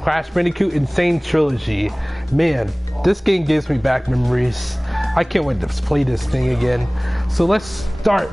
Crash Bandicoot N. Sane Trilogy. Man, this game gives me back memories. I can't wait to play this thing again. So let's start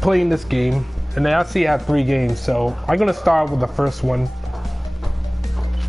playing this game. And I see I have three games, so I'm gonna start with the first one.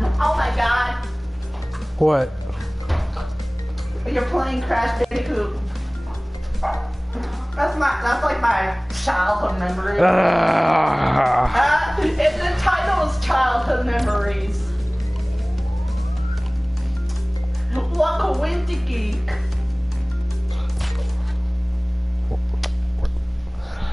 Oh my god. What? You're playing Crash Bandicoot. That's my that's like my childhood memory. Ah. Uh, and the title is Childhood Memories. Like a windy geek.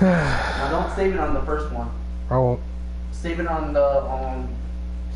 Now don't save it on the first one. I won't. Save it on the um,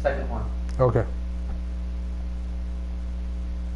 second one. Okay.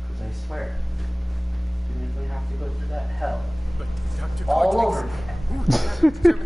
Because I swear, you usually have to go through that hell all over. who's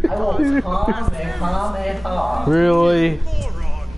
I will come and come and come. Really? moron?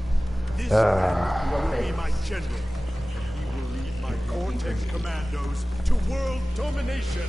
This Ah. man will be my general. He will Cortex commandos to world domination.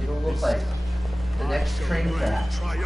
It'll look like the next train track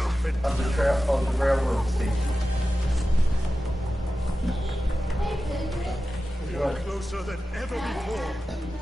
of the trail of the railroad station. We are closer than ever before.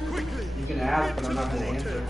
Quickly, You can ask, but I'm not going to answer.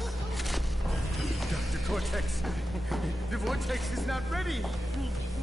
Dr. Cortex. The vortex is not ready.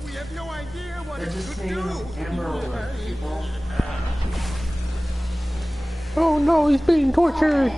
We have no idea what They're it could do. Amber Alert, people. Oh no, he's being tortured.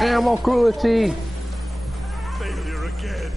Animal cruelty. Failure again.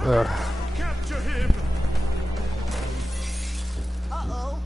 Ugh. Capture him. Uh oh.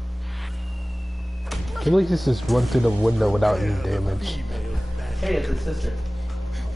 At least this just run through the window without any damage. Hey, it's his sister.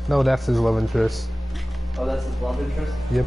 No, that's his love interest. Oh, that's his love interest? Yep.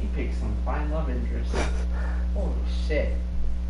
He picked some fine love interest. Holy shit.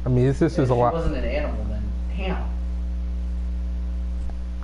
I mean, this, this Yeah, is a lot. wasn't an animal then. Damn.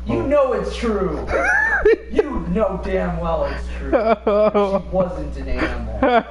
You Oh. know it's true. you know damn well it's true. She wasn't an animal. Well,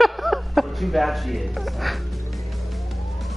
too bad she is.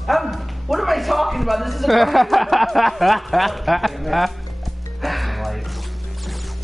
Um, what am I talking about? This is a.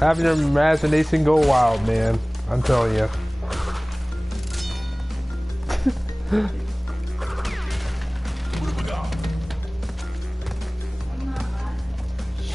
Have your imagination go wild, man. I'm telling you.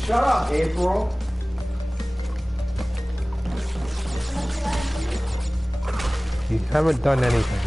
Shut up, April. You haven't done anything.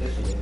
Yes, she is.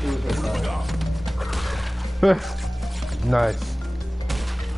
She was herself. nice.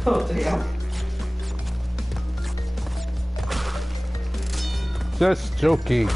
Oh, damn. Just joking.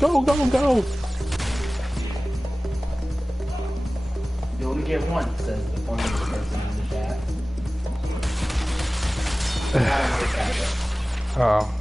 Go, go, go! You only get one, says the funniest person in the chat. Not in the chat, Oh.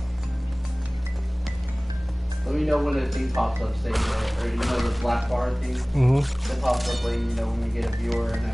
Let me know when the thing pops up that, or you know the black bar thing Mm-hmm. that pops up letting you know when you get a viewer and a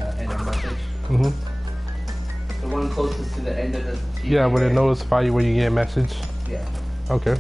Yeah, would it notify you when you get a message? Yeah. Okay.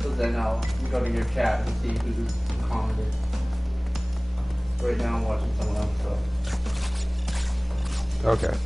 So then uh, I'll go to your chat and see who commented. Right now I'm watching someone else, so. Okay.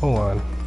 Hold on.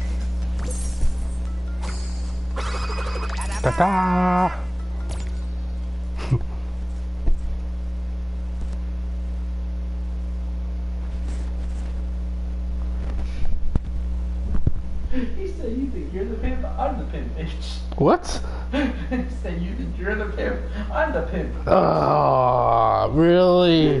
The pimp. Ah, really?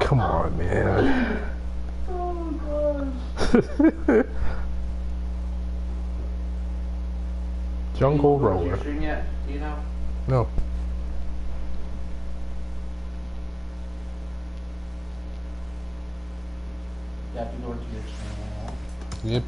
Come on, man. Oh gosh. Jungle Roller. stream yet? Do you know? No. You have to go to your channel, Yep.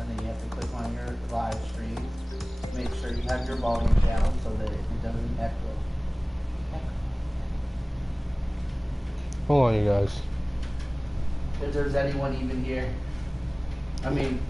and then you have to click on your live stream. Make sure you have your volume down so that it doesn't echo. Hold on, you guys. If there's anyone even here. I mean,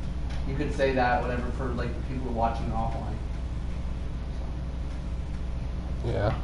you could say that, whatever, for like the people watching offline. Yeah.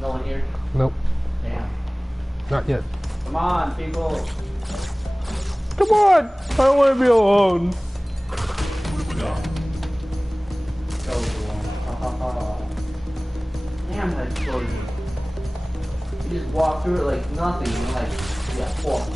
No one here? Nope. Damn. Not yet. Come on, people. Come on! I don't want to be alone. Everyone. Damn, that explosion. You just walk through it like nothing, and you're like, yeah, fuck.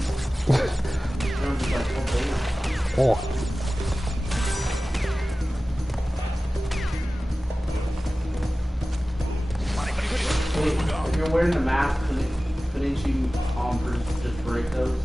and I'm just like, oh, damn. Oh. Wait, if you're wearing the mask, couldn't, couldn't you um, just- just break those?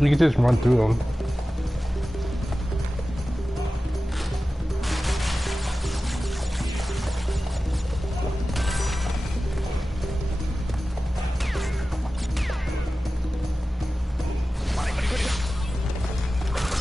You can just run through them.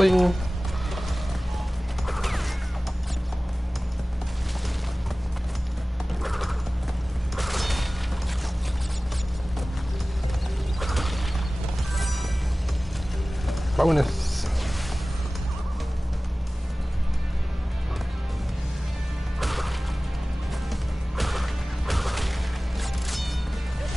свою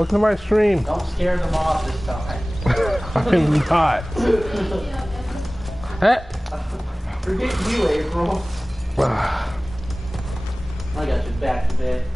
Welcome to my stream. Don't scare them off this time. I'm not. Eh. Forget you, April. I got you back to bed.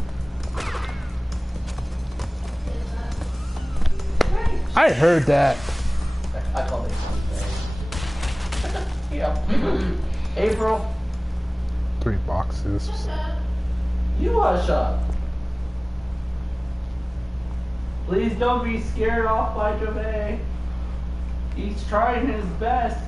I heard that. I call it bed. yeah. April, Three boxes. you hush up. Please don't be scared off by Jove. He's trying his best.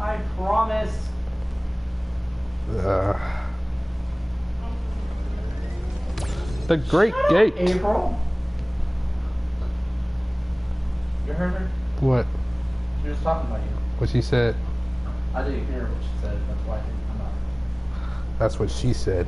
I promise. Uh, the Great Gate. April. You heard her? What? She was talking about you. What she said? I didn't hear what she said. That's why I didn't come out. That's what she said.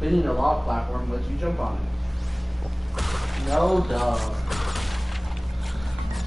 Alright. Spinning a log platform lets you jump on it. No dog.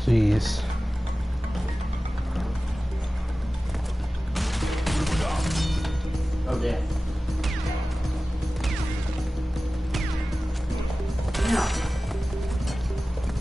Jeez. Oh damn.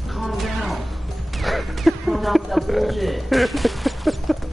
Calm down. Calm down with that bullshit.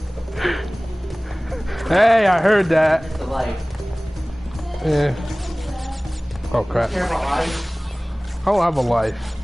Hey, I heard that. It's the life. Eh. Oh crap. Life. I don't have a life.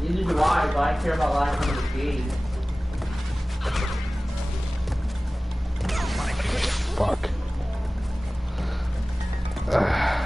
Neither do I, but I care about life in the game. Fuck. I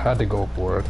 had to go for it.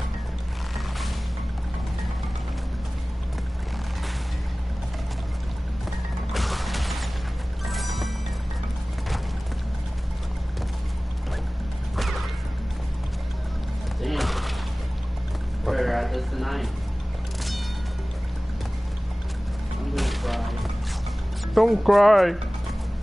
Don't cry.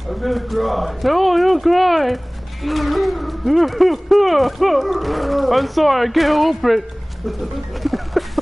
I'm gonna cry. No, don't cry. I'm sorry, I can't help it.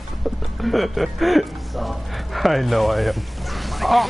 I know I am. I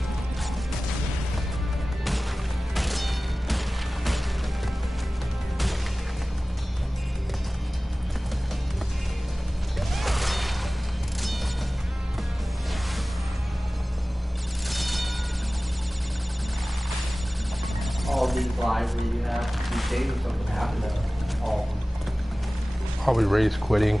Ray's quitting.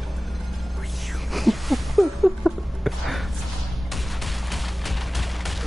You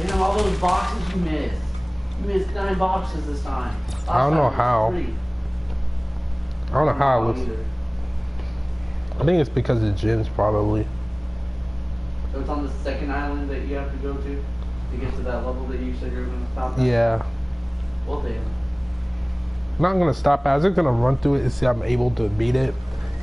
know, all those boxes you missed. You missed nine boxes this time. Last I don't know time it was how. three. I don't know how it was. either. I think it's because of gyms, probably. So it's on the second island that you have to go to to get to that level that you said you were going to stop at? Yeah. Well, damn. I'm not gonna stop. I'm just gonna run through it and see if I'm able to beat it.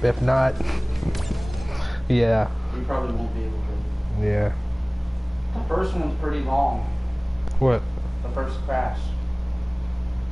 If not, yeah, You probably won't be able to. yeah. The first one's pretty long. What? The first crash.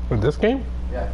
With this game? Yeah.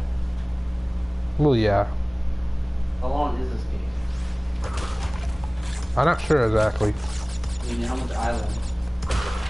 Well, yeah. How long is this game? I'm not sure exactly. I mean, how much island?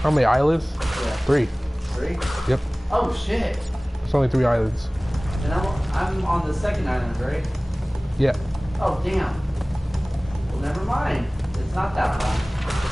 How many islands? Yeah. Three. Three? Yep. Oh, shit. It's only three islands. And I'm, I'm on the second island, right? Yeah. Oh, damn. Well, never mind. It's not that long.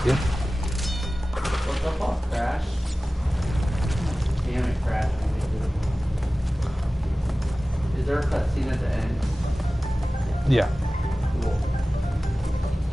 Yep. What the fuck, Crash? Damn it, Crash. Is there a cutscene at the end? Yeah. Cool.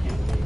Can't wait.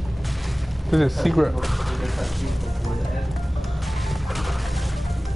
There's a secret. Is a cutscene before the end?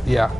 Yeah.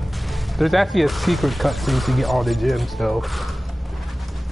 There's actually a secret cutscene to get all the gems, though.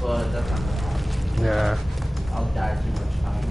But that's not gonna. Yeah. Die too much time.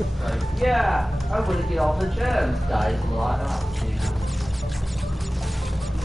like, yeah, I'm gonna get all the gems. Dies a lot. Oh, damn.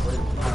Wait, no.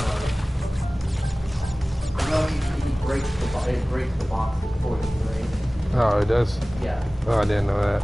You know, he, he breaks the it breaks the box for you, right? Oh, it does. Yeah, Oh, I didn't know that.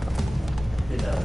it does.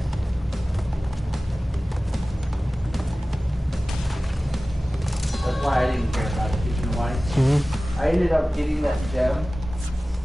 That's why I didn't care about it. You know why? hmm I ended up getting that gem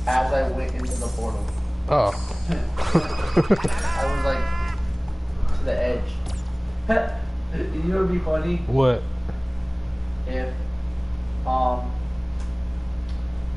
as I went into the portal. Oh. I was like to the edge. you know what'd be funny what? if um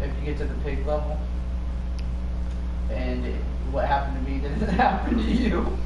if you get to the pig level and it, what happened to me didn't happen to you.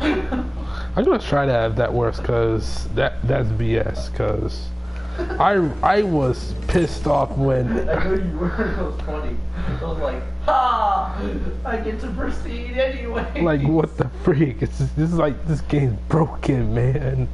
I'm gonna try that if that works, cause that that's BS. Cause I I was pissed off when I know you were. It was funny. I was like, ha! I get to proceed anyway. like what the freak? It's just, this is like this game's broken, man.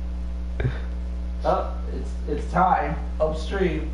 Oh, it's it's time upstream.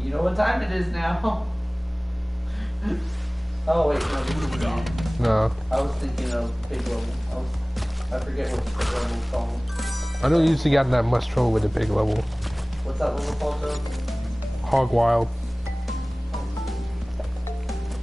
You know what time it is now. oh wait, no, this is wrong. No, I was thinking of big level. I, was, I forget what pig level called. I don't usually got that much trouble with the big level. What's that level called though? Hog Wild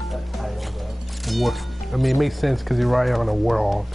That title though. War. I mean, it makes sense because you're riding on a warhog.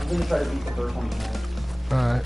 I'm gonna try to beat the first one tonight. Alright.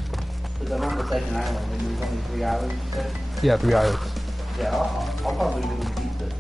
Because I'm on the second island and there's only three islands you said. Yeah, three islands. Yeah, I'll, I'll probably really beat the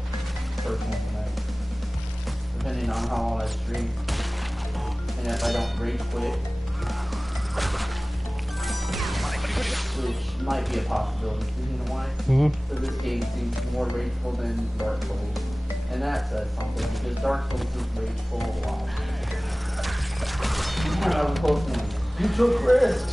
first one tonight. Depending on how long I stream. And if I don't rage quit. Which might be a possibility. You know why? hmm So this game seems more rageful than Dark Souls. And that says something because Dark Souls is rageful a lot. I was close one. You took risks!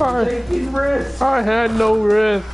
I, Taking risks! I had no risk.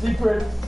Secrets!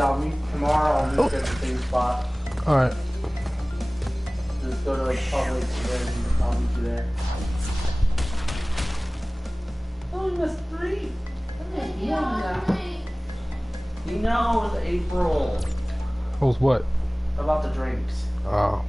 Yeah, I'll meet tomorrow. I'll meet you at the same spot. Alright. Just go to a public and I'll meet you there. Oh, we missed three. He knows April What was what? about the drinks. Oh,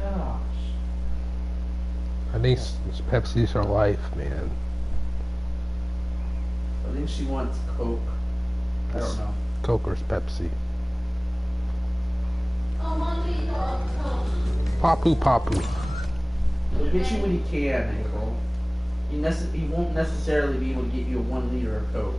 Gosh. I think s- Pepsi's her life, man. I think she wants Coke. I don't know. Coke or Pepsi. Oh, mommy. Papu Papu. He'll get you what he can, Nicole. He, nece- he won't necessarily be able to get you a one liter of Coke.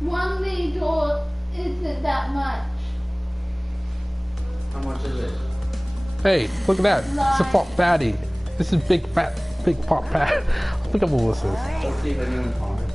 One liter isn't that much. How much is it? Hey, look at that. It's a pop fatty. This is big fat, big pop fat. Look at what this is. Let's see if anyone commented.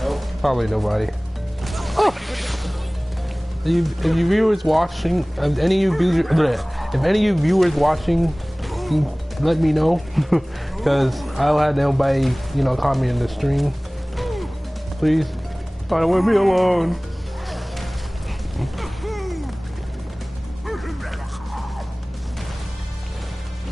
Nope. Probably nobody. Oh! If you, if you viewers watching, if any of you viewers, if any of you viewers watching, let me know, because I'll have nobody, you know, comment in the stream. Please, I don't want to be alone.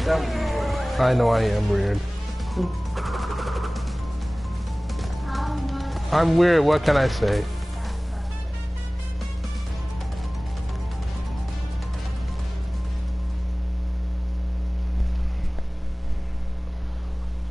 That would be weird. I know I am weird. I'm weird. What can I say?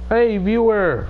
Hey, viewer.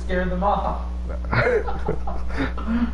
Scared them off.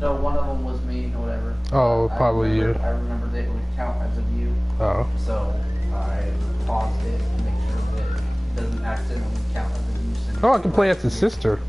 No, one of them was me or whatever. oh, I probably you. I remember that it would count as a view, Oh, so I paused it to make sure that it doesn't accidentally count as a view. since- oh, I can play as his sister.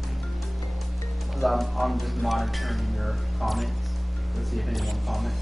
'Cause I'm, I'm just monitoring your comments to see if anyone comments.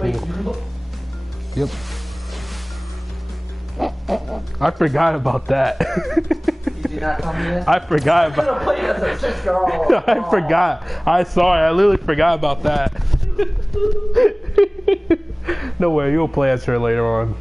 Wait, you look. Yep. I forgot about that. You did not tell me this? I forgot about. play as a sister. Oh, I forgot. I sorry. I literally forgot about that. no way. You'll play as her later on.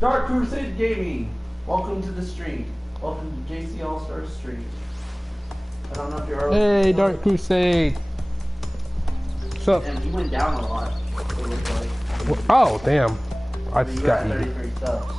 Dark Crusade Gaming. Welcome to the stream. Welcome to JC All Star stream. I don't know if you're. Hey, Dark Crusade. What's up? And you went down a lot. Like. Oh, damn. I you're forgot 33 subs.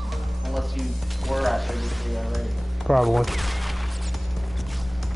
Unless you were at 33 already. Probably.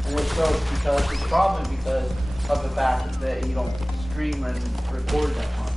And which shows because it's probably because of the fact that you don't stream and record that much.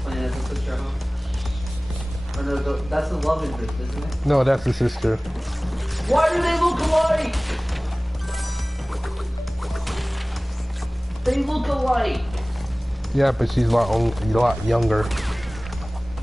Playing as a sister, huh? Or no, that's the love interest, isn't it? No, that's his sister. Why do they look alike? They look alike. Yeah, but she's a lot, on- a lot younger.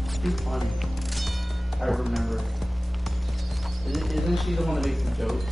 She's funny. I remember. Isn't, isn't she the one that makes the jokes?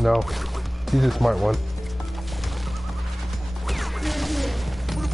No, she's a smart one.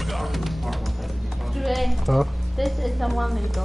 Smart one type of dude. Today, Huh? this is the one liter.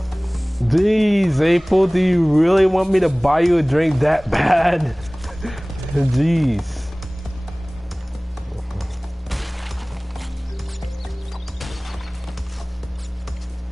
Jeez, April, do you really want me to buy you a drink that bad? Jeez.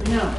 Damn.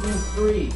Damn, three.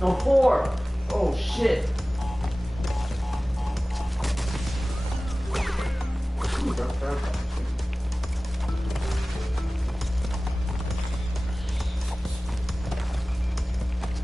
No, four. Oh, shit.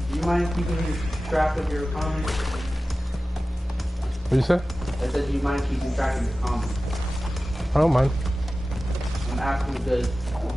Do you mind keeping track of your comments? What you say? I said, do you mind keeping track of your comments? I don't mind. I'm asking because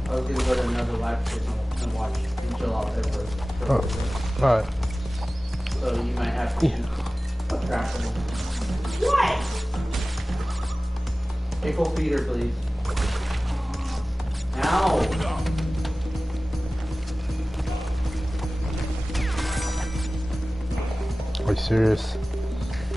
I was gonna go to another live stream and watch and chill out there for, for Oh. a bit. Alright. So you might have to keep track of them. What? Pickle feeder, please. Now. Are you serious?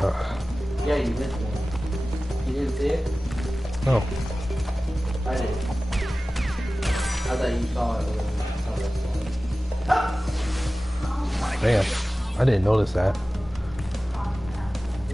Uh, Yeah, you missed one. You didn't see it? no. I did. I thought you saw it. but I thought I saw it. Damn. I didn't notice that.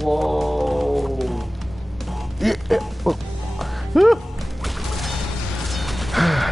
Whoa!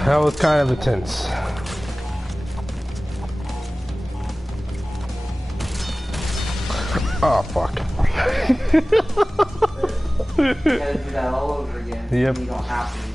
That was kind of intense. Oh, fuck. You gotta do that all over again. Yep. You don't have to.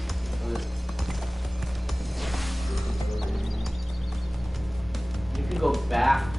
Can go back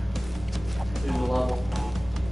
through the level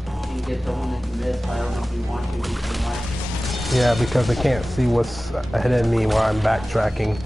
and get the one that you missed. I don't know if you want to. You can like Yeah, because I can't see what's ahead of me while I'm backtracking.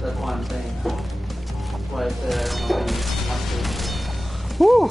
That's why I'm saying. That's why I said I don't know if Woo!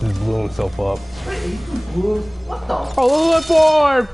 Just blew himself up. you Wait, are you blue? What the f- Oh, look for!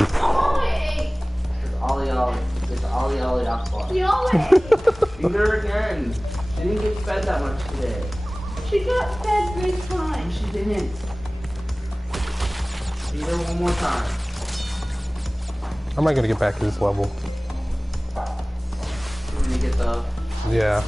Wait, It's Ollie Ollie. It's Ollie Ollie Aqua. you always. Feed her again. She didn't get fed that much today. She got fed three times. She didn't. Feed her one more time. How am I gonna get back to this level? We're gonna get the. Yeah,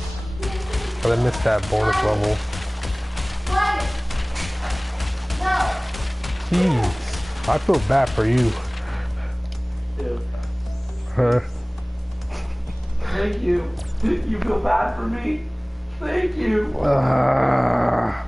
but I missed that bonus level. Wait. No. Jeez, I feel bad for you. Two. Huh? Thank you. You feel bad for me? Thank you. Ah.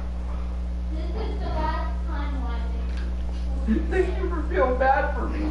This is the last time, Wendy. Thank you for feeling bad for me.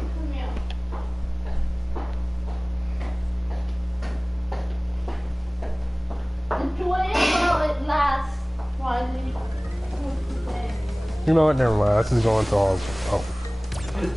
Enjoy it while it lasts, Wendy. What's the thing? you know what? Never mind. This is going to all. Oh,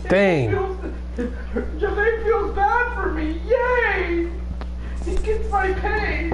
dang. Jermaine feels bad for me. Yay! He gets my pay.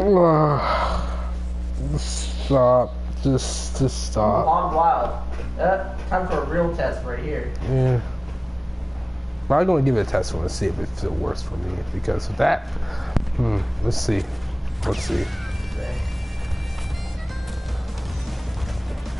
Stop. Just, just stop. On wild. Uh, time for a real test right here. Yeah. I'm gonna give it a test one to see if it feels worse for me because of that. Hmm. Let's see. Let's see.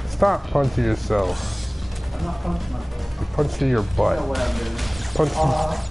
Stop punching yourself. I'm not punching myself. You're punching your I know butt. what I'm doing. Punching. Uh,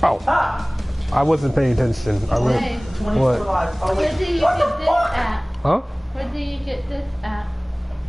Oh, ah! I wasn't paying attention. I went. Hey, What? Oh, where do you What get this fuck? at? Huh? Where do you get this at?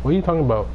What are you talking about?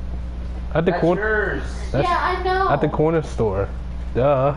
At the corner. yours. Yeah, I know. at the corner store. Duh.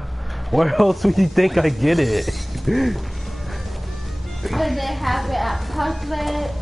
Where else would you think I get it? Because they have it at Puzzlet.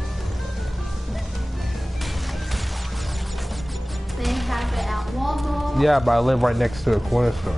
They have it at Walmart. yeah, but I live right next to a corner store.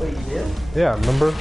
Wait, you do? Yeah, remember?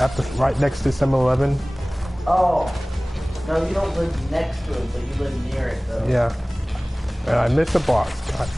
At the right next to 7-Eleven. Oh. No, you don't live next to it, but you live near it, though. Yeah. And I missed a box. God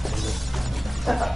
damn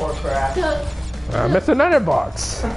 Or crap. I missed another box.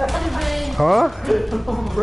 Huh?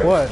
What?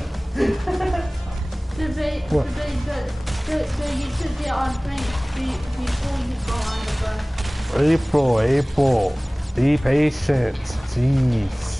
debate, What? debate, but, but, but you should get on Frank before you go on the bus. April, April. Be patient. Jeez.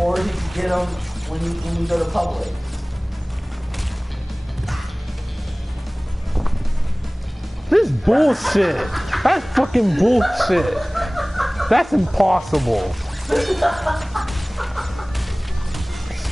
Or you can get them when you when you go to public. This bullshit. That's fucking bullshit. That's impossible.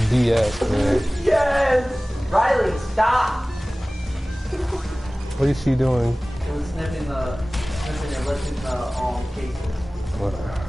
BS, man. Yes! Riley, stop! What is she doing? It was sniffing the sniffing and licking the um cases. What?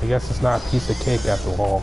I guess it's not a piece of cake after all.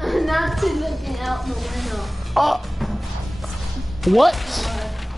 Not to looking out the window. Oh! What?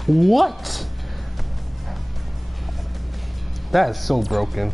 What? That is so broken.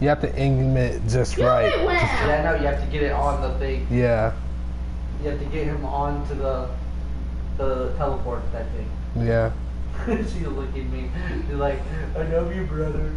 You have to aim it just Give right. it where? Yeah, no, you have to get it on the thing. Yeah, You have to get him onto the the teleport that thing. yeah. She's looking at me. She's like, I love you, brother.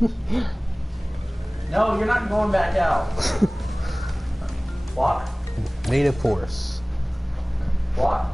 no, you're not going back out. Walk, Native force. walk.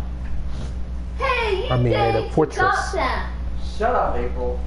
Hey, you I mean, said made a fortress. Stop that. Shut up, April.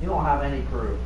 You don't have any proof.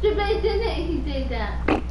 Debate didn't he did that?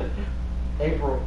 April.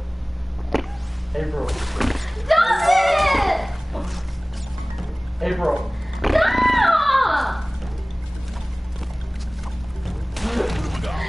April. Stop it! April. Stop!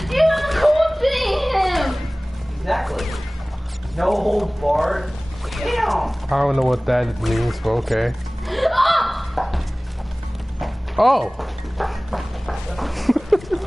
You're coaching him! Exactly. No holds barred. Damn. I don't know what that means, but okay. Oh! Oh!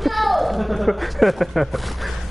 No!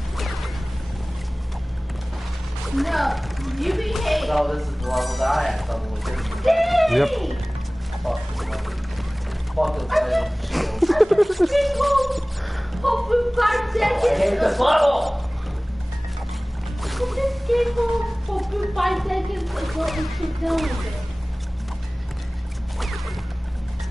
No! You behave! So this is the level that I had trouble with. This is Yep. fuck this level. Fuck this level. Shield. People! Hopefully five I hate seconds! this level. this game for, for five seconds is what we should do with it.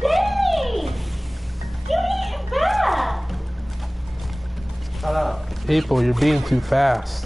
Dang! Give me it back! Shut up. April, you're being too fast.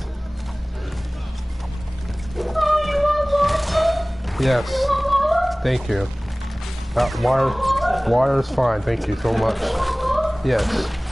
Yes, thank you. Uh, water, water is fine. Thank you so much. Yes,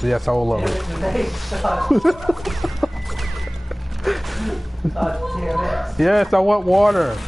yes, I will love it. Yes, I want water.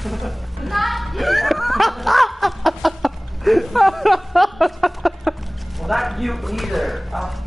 Well, not you either. Ah.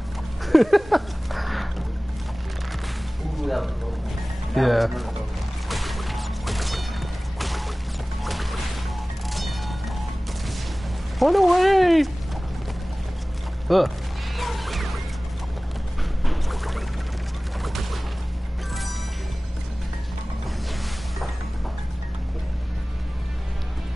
Ugh.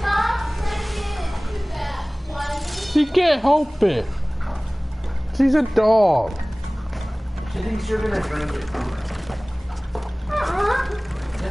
Stop singing to that one. She can't help it. She's a dog. She thinks you're gonna drink it.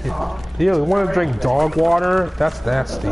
You want to drink dog water? That's nasty.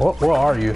What? What are you?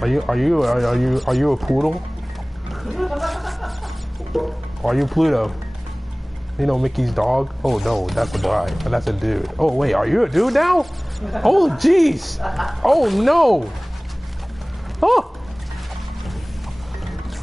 Are you? Are you? Are, are you? Are you a poodle? Are you Pluto? You know Mickey's dog? Oh no, that's a guy. That's a dude. Oh wait, are you a dude now? Oh jeez. Oh no. Oh.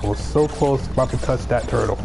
I was so close about to touch that turtle.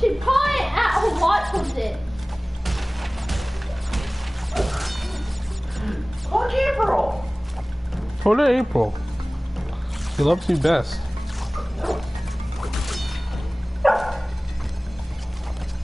She probably at her watch with it. Fuck April. Told her April. She loves you best.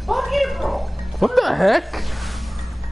Fuck April. What the heck?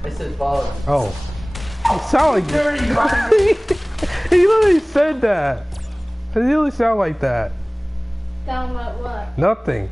I said follow. Oh. You sound like he literally said that. It really sound like that. Sound like what? Nothing.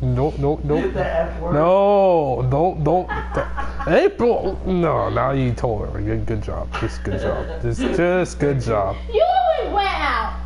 No, no, Did no. the F word. No, don't, don't. don't. April. No, now you told her. Good, good job. Just good job. Just, just good job. You always went out.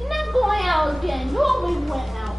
You're not going out again. You always went out.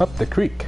Up the creek.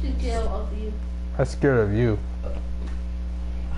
She's scared of you. I'm scared of you.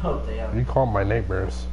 Oh damn. You call my neighbors.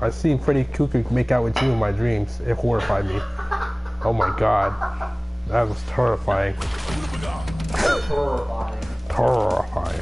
I seen Freddy Krueger make out with you in my dreams. It horrified me. Oh my god. That was terrifying. Terrifying. Terrifying.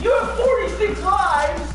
You have 46 lives.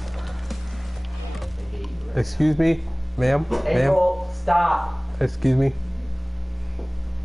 Excuse me? Ma'am? Ma'am? April, stop. Excuse me?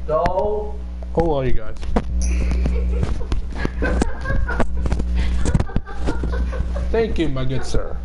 Go. Old you guys? Thank you, my good sir.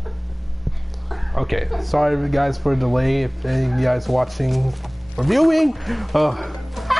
Okay, sorry guys for the delay. If any of you guys watching or viewing, uh,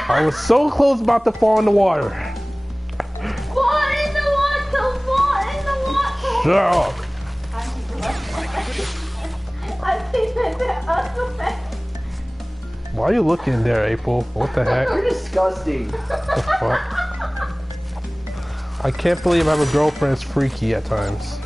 I was so close about to fall in the water. Fall in the water. Fall in the water. Shut up. I think that the other way. Why are you looking there, April? What the heck? You're disgusting. The fuck? I can't believe I have a girlfriend that's freaky at times.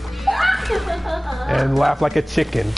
And laugh like a chicken.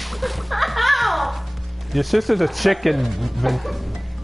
Your sister's a chicken.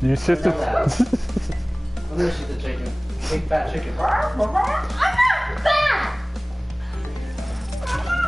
Your sister. Let me see the chicken. Big fat chicken. I'm not fat!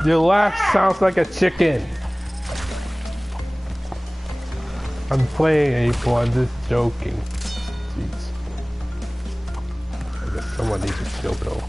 Your laugh sounds like a chicken. I'm playing April. I'm just joking. Jeez. I guess someone needs to chill though.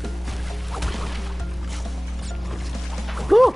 Whew.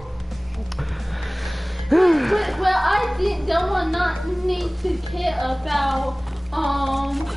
But, well, I think that one not need to care about, um,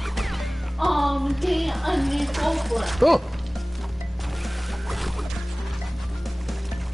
um, getting a new sofa. Oh,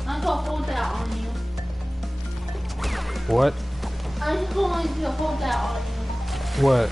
I'm gonna hold that on you. what? I'm going to hold that on you. What?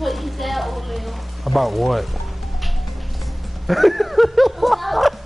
What you said earlier. About what?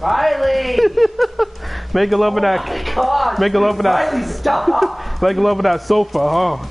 Riley! Make a love of that. God! Make a love of that. Riley, stop! Make a love of that sofa, huh?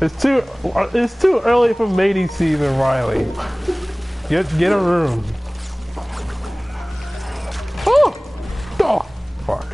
It's too. It's too early for mating season, Riley. Get get a room. Oh, oh, fuck.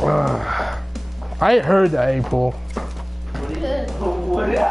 Ah. I heard that, April.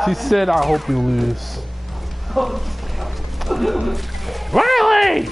She said, "I hope you lose." Riley,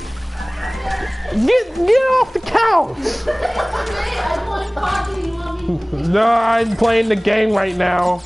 get get off the couch. No, I'm playing the game right now.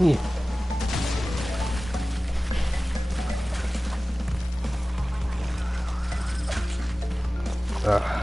Yeah. Ah,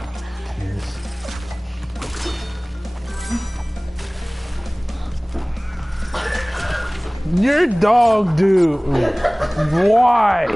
Your dog, dude. Why?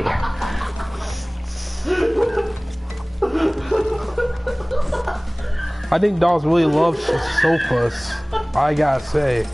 I think dogs really love sofas. I gotta say.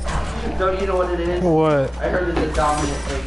Don't you know what it is? What? I heard it's a dominant thing.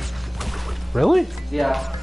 Really? Yeah.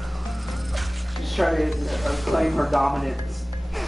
She's trying to claim her dominance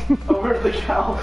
over the couch.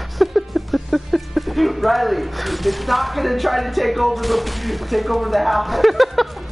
Riley, it's not gonna try to take over the take over the house.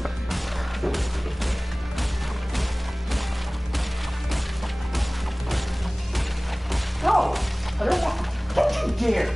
no, I don't want. Don't you dare!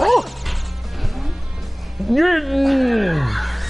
Oh! You're.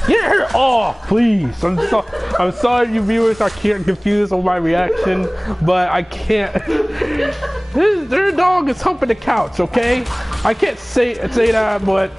Get her off, please. I'm so. I'm sorry, you viewers are ca- confused on my reaction, but I can't. This, their dog is humping the couch. Okay, I can't say say that, but.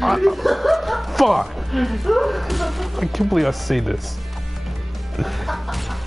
I, fuck. I can't believe I say this.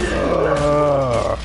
Uh,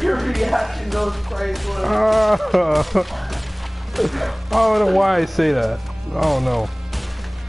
Your reaction goes priceless. uh, I don't know why I say that. I don't know.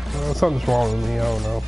Uh, something's wrong with me. I don't know.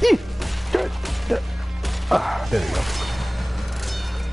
Eeh. Good. Good. Ah, there you go.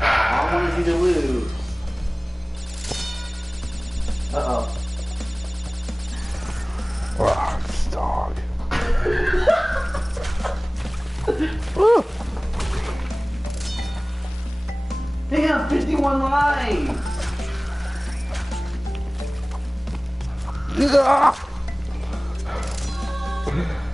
I wanted you to lose. Uh oh. Ah,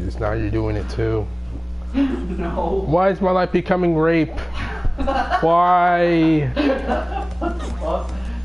Jeez. Now you're doing it too. No. Why is my life becoming rape? Why?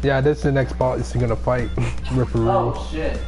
Yeah, this is the next boss. Is gonna fight Ripper Roo. Oh, shit.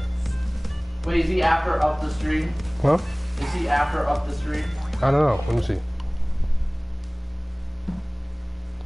Wait, is he after up the stream? Huh? Is he after up the stream? I don't know. Let me see.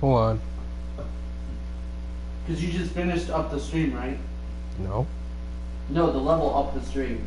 Hold on. Because you just finished up the stream, right? No. No, the level up the stream.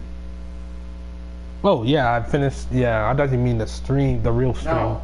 Oh yeah, I finished. Yeah, I doesn't mean the stream, the real stream. No.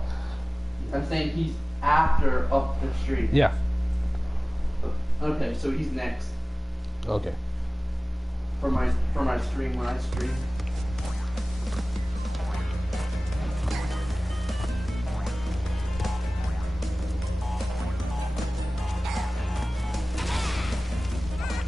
I'm saying he's after up the stream. Yeah. Okay, so he's next Okay. for my for my stream when I stream.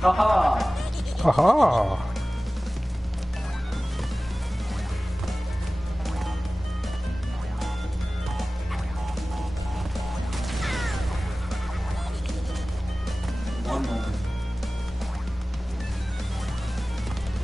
Haha! Haha.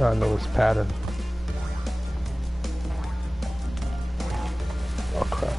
I know his pattern. Oh crap.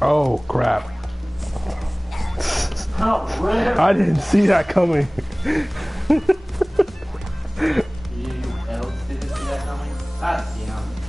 Oh crap. Oh! I didn't see that coming. You else didn't see that coming? God damn.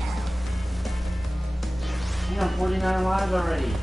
Damn, 49 lives already.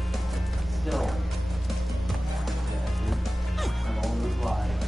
Still. I'm all those lives.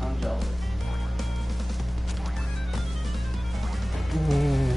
I'm jealous. Got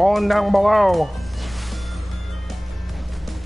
Falling down below.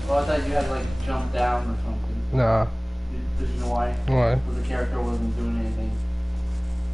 Well, I thought you had like jump down or something. Nah. Did, did you know why? What? Because the character wasn't doing anything.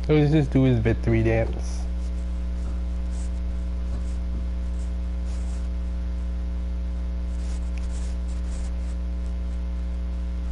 Let's just do his victory dance.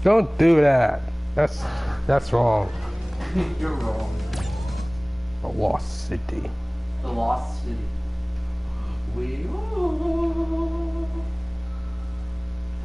Don't do that. That's that's wrong. You're wrong. A lost city. The Lost City. We.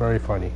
Very funny.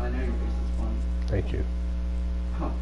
I know your face is funny. Thank you. Oh,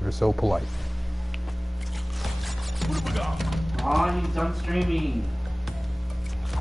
You're so polite. Aw, he's done streaming.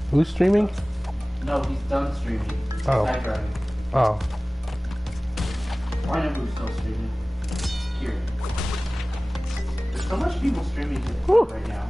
Who's streaming? No, he's done streaming. Oh. Dragon. Oh, I know who's still streaming. Here. There's so much people streaming to this Whew. right now.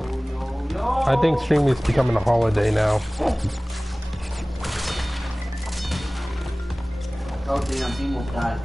Yo, yo, yo! I think streaming is becoming a holiday now. Oh damn, he almost died.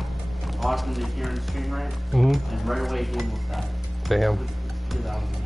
Awesome to hear in stream right? hmm And right away he almost died. Damn. Get that one, man.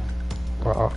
Uh uh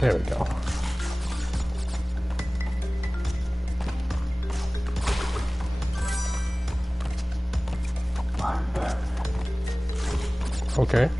There we go. Okay.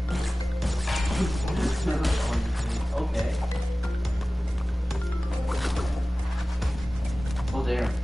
okay. Oh damn.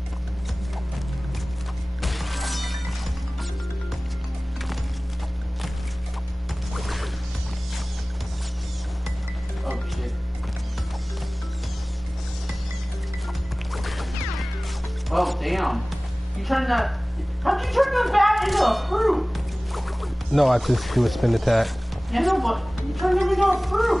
No, I just do a spin attack. Yeah, no, but you turned him into a fruit.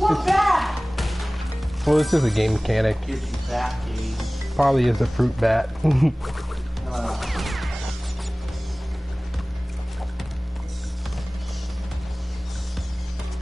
what bat? Well, it's just a game mechanic. Get you back, Gabe. Probably is a fruit bat. Uh,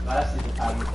I see the pattern.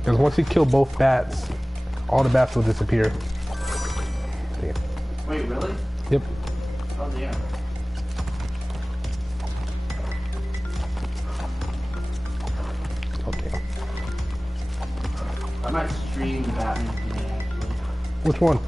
Because once you kill both bats, all the bats will disappear. Which one?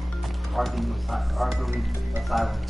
Arkham, Asy- Arkham Asylum.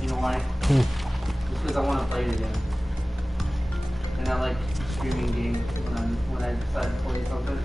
You know why? Hmm. Just because I want to play it again. And I like streaming games when I when I decide to play something.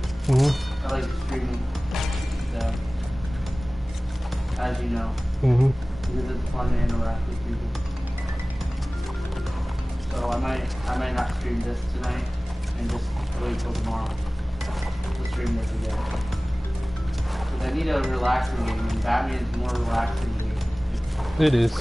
It is.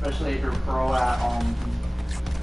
Especially if you're pro at um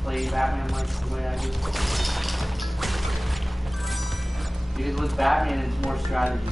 playing Batman like the way I do. Because with Batman it's more strategy.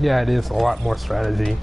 Yeah, it is a lot more strategy.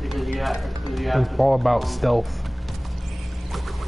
Because you have because you have It's to- all about um, stealth.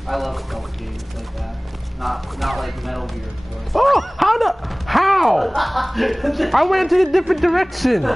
I love stealth games like that. Not not like Metal Gear. Oh, how the how? I went in a different direction.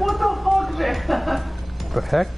what the fuck, man? The heck?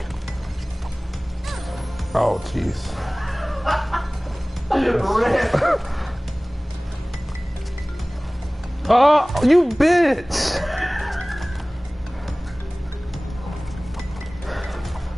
Oh, jeez. Oh, you bitch!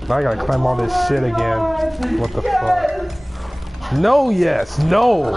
Now I gotta climb all this shit again. What the fuck? No, yes, no!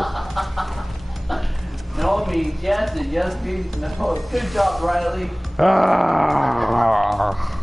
No means yes, and yes means no. Good job, Riley. Ah!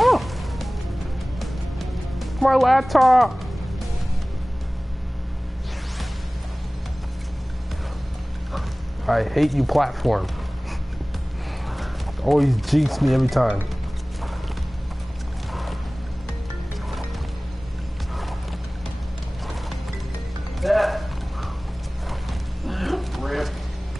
Oh! My laptop! I hate you platform. Always jinx me every time.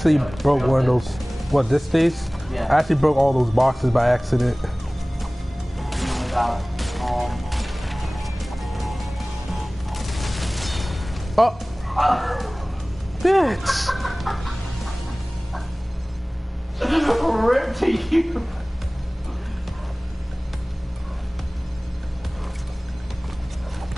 Actually broke one of those. What, this days? Yeah. I actually broke all those boxes by accident. Um Oh,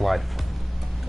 life.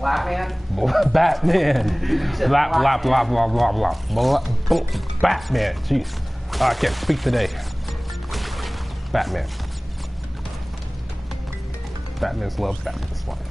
Batman? Batman! Blah, blah, blah, blah, blah, blah. blah, blah. Batman, jeez. Oh, I can't speak today. Batman. Batman's love, Batman's life.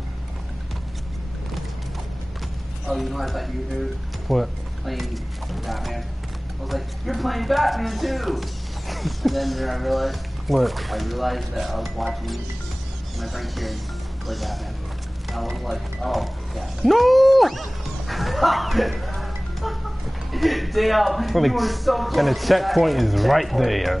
And the, and the to checkpoint is right there.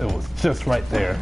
It was just right there.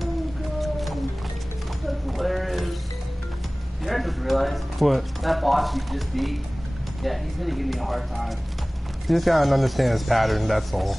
Oh that's hilarious. You know, I just realized What? that boss you just beat. Yeah, he's gonna give me a hard time. You just gotta understand his pattern, that's all.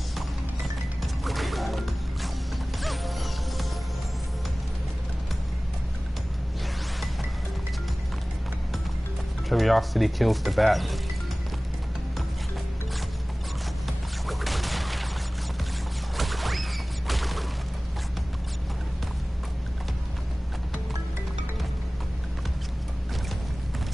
Curiosity kills the bat.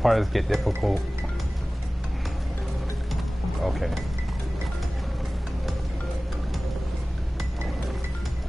Okay, this is part is get difficult. Okay.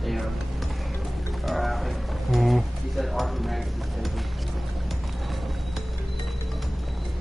Damn. Traffic. Mm, He said Arkham Knight is taken.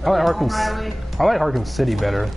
I like Arkham. Riley. S- I like Arkham City better.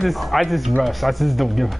Just I just rush. I just don't give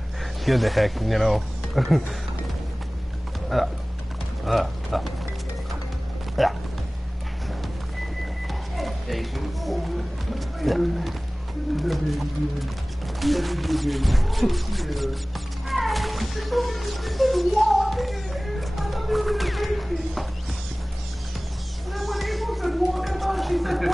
give the heck, you know.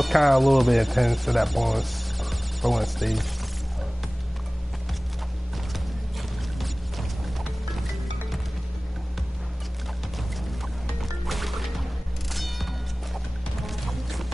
was kind of a little bit intense to that bonus bonus stage.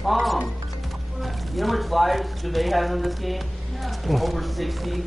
Mom, you know how much lives do they have in this game? Over 60.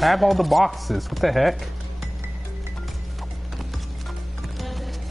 I have all the boxes. What the heck?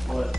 What?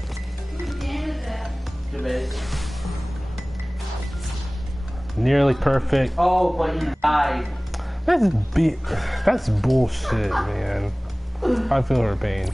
Whose game that? Debate. Nearly perfect. Oh, but he died. That's be that's bullshit, man. I feel her pain.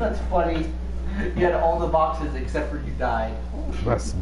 That's funny. You had all the boxes except for you died. That's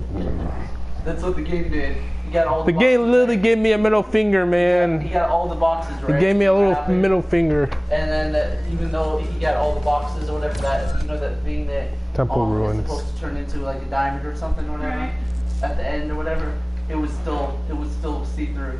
That's what the game did. You got all the the game literally right. gave me a middle finger, man. He got all the boxes right. It gave me a little happened? middle finger. And then uh, even though he got all the boxes or whatever that you know that thing that Temple um, ruins. is supposed to turn into like a diamond or something or whatever Right. at the end or whatever, it was still it was still see through.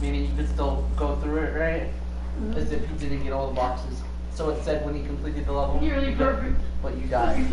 Meaning you could still go through it, right? Mm-hmm. As if he didn't get all the boxes. So it said when he completed the level, Nearly you got- perfect. but you died.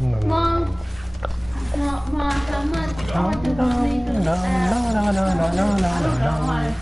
Mom, Mom, Mom, how much are the tomatoes at? I don't know, honey.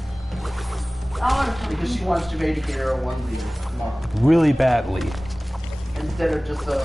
I want Because she wants Jabay to get her a one liter tomorrow. Really badly. Instead of just a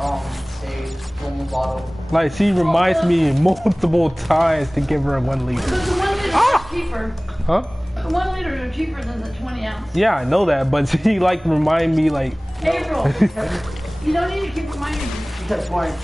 um a normal bottle. Like she reminds me multiple times to give her a one liter. Because the one liters are cheaper. Huh? The one liters are cheaper than the 20 ounce. Yeah, I know that, but she like remind me like April, you don't need to keep reminding me. Because point,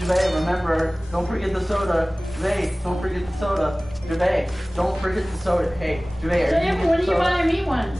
Jabay, remember, don't forget the soda. Jabay, don't forget the soda. Jabay, don't forget the soda. Hey, Jabay, are Say, you when are you soda? buying me one?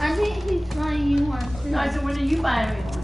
I think he's buying you one too. No, I said, when are you buying me one?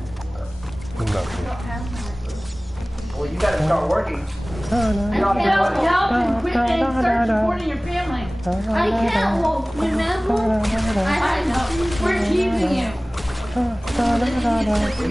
I nothing. don't have one. Well, you gotta start working. And Not help, money. help and quit and start supporting your family. I can't. Well, remember? I I know, we're teasing you.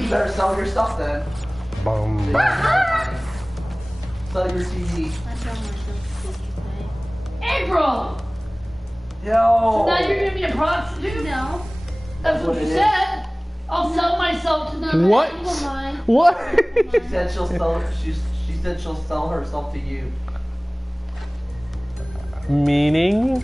You better sell your stuff then. Bum, ah! Bum. Sell your CD. I. April. Yo. Now you're gonna be a prostitute? No. That's what What you it is. said. I'll sell myself to them. What? What? She said she'll sell. She she said she'll sell herself to you. Meaning?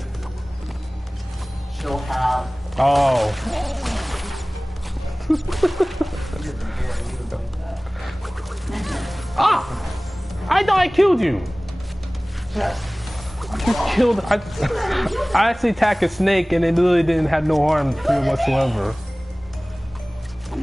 She'll have. Oh. ah! I thought I killed you. You killed. I, I actually attacked a snake and it literally didn't have no harm to it whatsoever.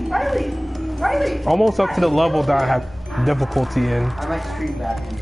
Riley, Riley. Almost up to the level that I have difficulty in. I might stream back in.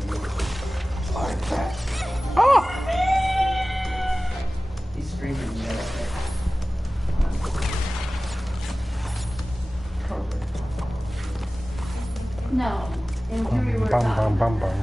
Ah! He's streaming. Yeah. No. In three we're Bum done. bum bum bum.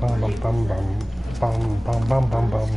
Bum bum bum bum. Bum bum bum bum bum.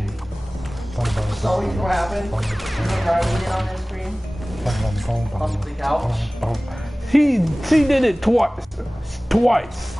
Bum bum That's always what happened. bum, You know Riley did on his stream. bum, bum, bum, bum, Bump the couch. bum. He she did it twice. Twice.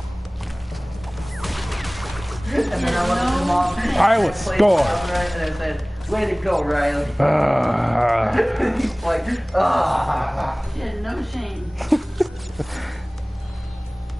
And then I went to the mom. I was played scarred. Fortnite, And I said, "Way to go, Riley." Ah. He's like, ah. She had no shame.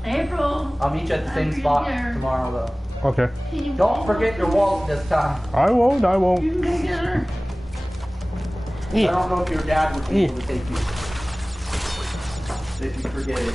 April. I'll meet you at the same spot there. tomorrow, though. okay. Can you Don't forget your wallet this time. I won't. I won't. You can get her. I don't know if your dad would be able to take you. If you forget it.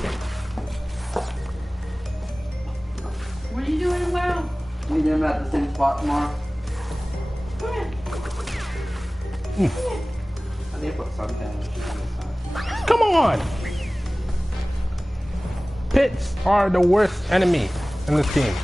What are you doing, Wow? Meet him at the same spot tomorrow. Hmm. I need to put suntan on. Come on. Pits are the worst enemy in this game.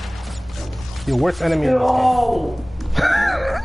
Your worst enemy in this No!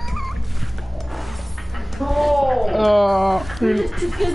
No! game. Uh, Good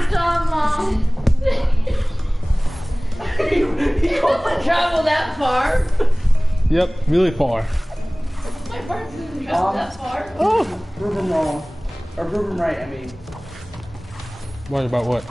job, mom. Travel that far. yep, really far. My parts didn't travel Um, that far. Oh. Prove him wrong. Or prove him right, I mean. What about what?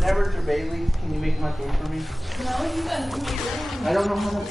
Whenever Gervais leaves, can you make my food for me? No, you gotta wait around. I don't know how much.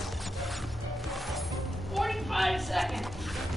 45 seconds.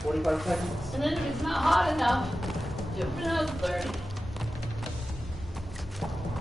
45 seconds? And then if it's not hot enough, do it for another 30.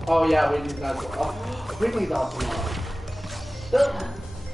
Oh yeah, Whitney's not so. Oh, Whitney's off tomorrow. That,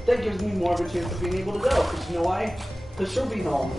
that gives me more of a chance of being able to go. Cause you know why? Cause she'll be home.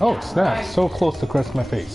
Oh, snap. So close to crest my You face.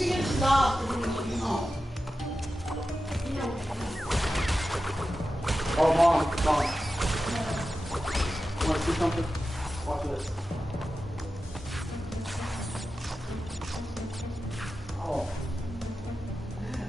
Something? Watch this. Oh.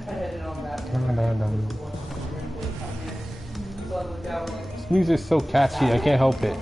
I so catchy, I can't help it.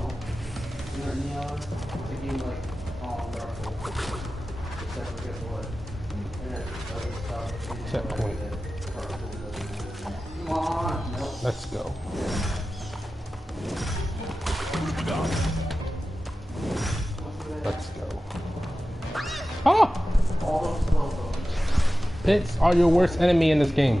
Worst enemy in this game.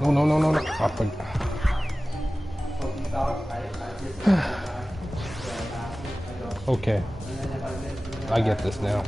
No, no, no, no, no. Ah, I forgot. for these dogs, I I just go back. I go. Okay, I get this now.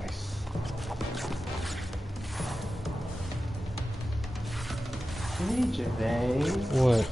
Nice. Hey, Gervais. What?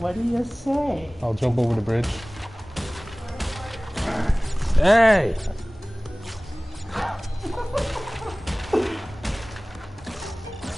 What do you say? I'll jump over the bridge. Hey!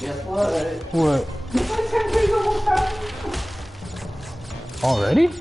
Guess what? What? Already? It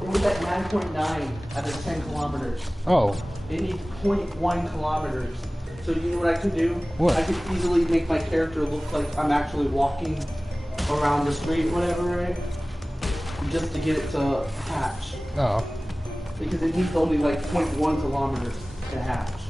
was at 9.9 out of 10 kilometers. Oh. They need 0.1 kilometers So you know what I could do? What? I could easily make my character look like I'm actually walking around the street, whatever, right? Just to get it to hatch. Oh. Because it needs only like 0.1 kilometers to hatch.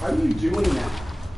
How are you doing that?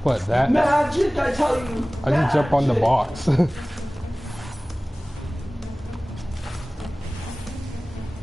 What, that? Magic, I tell you! I just jump on the box.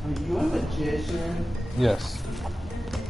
Are you a magician? yes.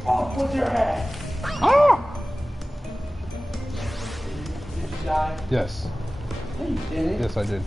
Off with your head! Ah! Did you die? Yes. No, you didn't. Yes, I did.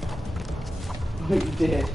No, you did.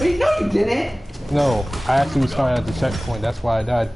Wait, no, you didn't! No, I actually started at the checkpoint. That's why I died.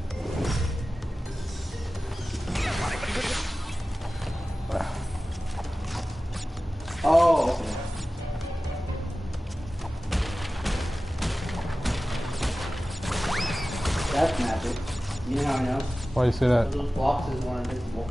Why you say that? Those boxes weren't invisible.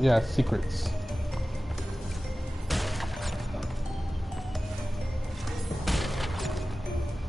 Yeah, secrets.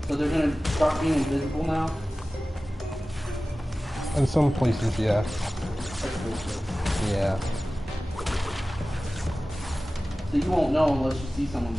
So they're gonna start being invisible now? In some places, yeah. Yeah. So you won't know unless you see someone.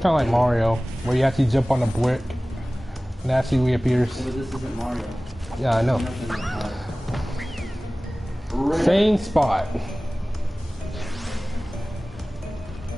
Kind of like Mario, where you actually jump on a brick and actually reappears. Yeah, but this isn't Mario. Yeah, I know. Nothing like that. Rip. Same spot.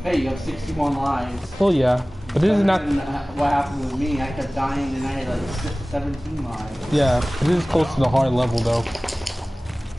Hey, you have 61 lives. Well, yeah. But this is not. Uh, What happened with me? I kept dying and I had like 17 lives. Yeah, this is close to the hard level though.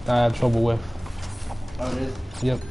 I have trouble with. Oh, it is? Yep.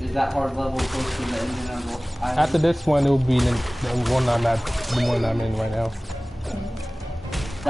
Is that hard level close to the the? After this one, it will be the, the one I'm at, the one I'm in right now.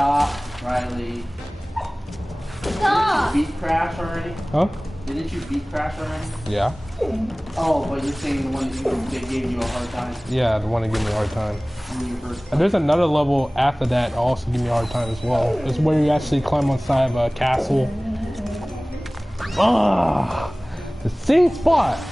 Stop, Riley. Stop! Beat Crash already? Huh? Didn't you beat Crash already? Yeah. Oh, but you're saying the one that you, gave you a hard time Yeah, the one that gave me a hard time. when you first. And there's another level after that that also give me a hard time as well. It's where you actually climb on side of a castle. Ah, the same spot.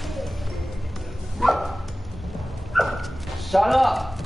Shut up!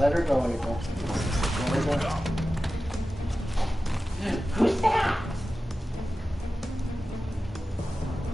Let her go, April. Let her go. Who's that?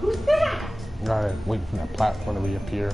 Who's that? Gotta wait for that platform to reappear.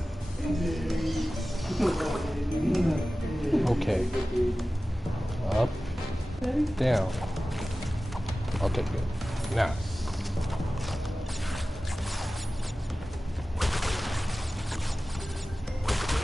Okay. Up. Down. Okay, good. Now.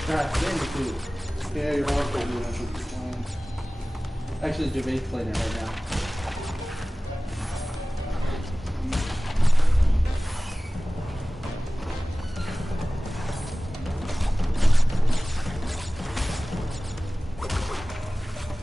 Crash Bandicoot. Yeah, your mom told me that's what you're playing. Actually, Gervais playing it right now.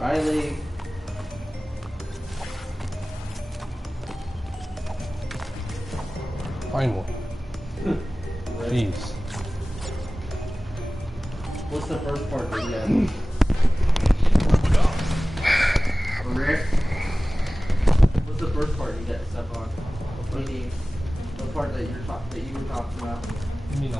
Riley.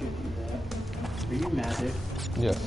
Do that. Are you magic? Yes.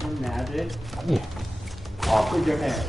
You're magic? Yeah. Off with your head.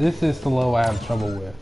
This is the low I have trouble with.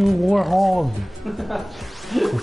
you, warhog.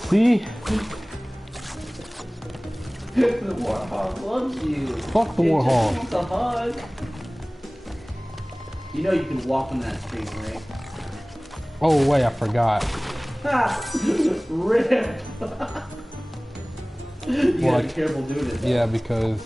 See? the warhog loves you. Fuck the It just wants a hug. You know you can walk on that street, right? Oh wait, I forgot. Ha! Rip! you gotta be careful doing it. though. Yeah, because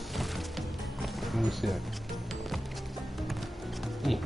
let me see. Eh.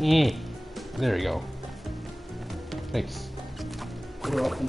Eh. There you go. Thanks. You're welcome.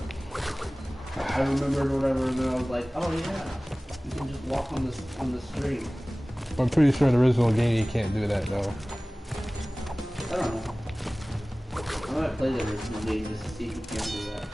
I remembered whatever, and then I was like, oh yeah, you can just walk on this on the street. I'm pretty sure in the original game you can't do that though. I don't know. I might play the original game just to see if you can do that,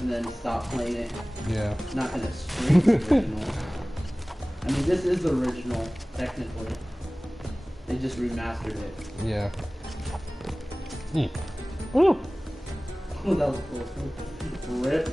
and then stop playing it. Yeah. Not gonna stream the original. I mean, this is the original technically. They just remastered it. Yeah. Eh. Ooh. Oh, that was cool. Rip.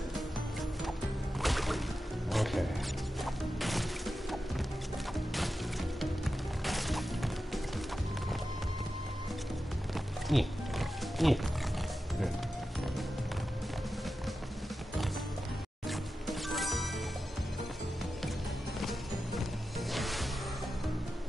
Okay. Good.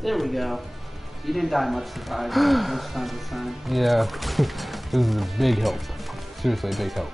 There we go. You didn't die much the time. Most times this time. Yeah. this is a big help. Seriously, a big help.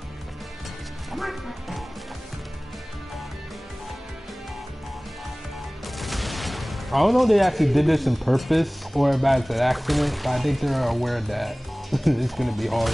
I don't know if they actually did this on purpose or if it's an accident, but I think they're aware that it's gonna be hard.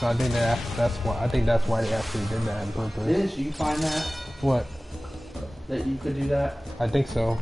So I think that that's why I think that's why they actually did that on purpose. Didn't you find that? What? That you could do that? I think so.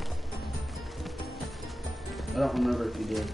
I don't remember if you did.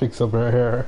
Fix up her hair.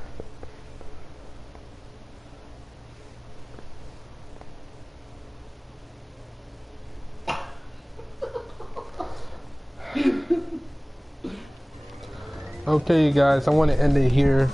Okay, you guys, I want to end it here.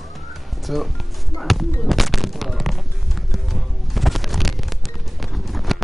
So,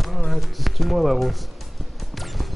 alright, just two more levels.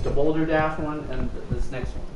the Boulder Dash one and this next one.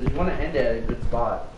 You want to end it at a good spot.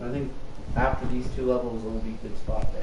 I think after these two levels will be a good spot there.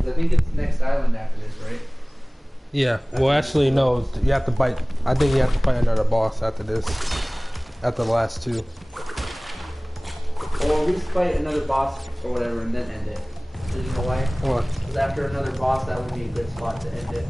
I think it's the next island after this, right? Yeah, well, actually, no. You have to fight. I think you have to fight another boss after this. After the last two. Or we just fight another boss or whatever and then end it. you know why? What? Because after another boss, that would be a good spot to end it.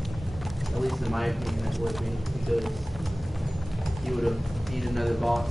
At least in my opinion, it would be. Because you would have beat another boss.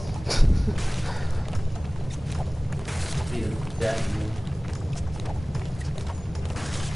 beat him to death. Mean.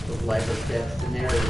The life or death scenario.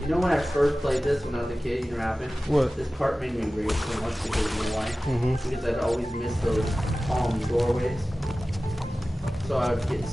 You know when I first played this when I was a kid, you know what happened? What? This part made me rage so much because you know why? Mhm. Because I'd always miss those palm doorways. So I would get,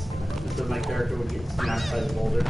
so my character would get smacked by the boulder.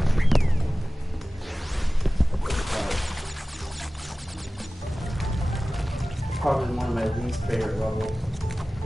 Probably one of my least favorite levels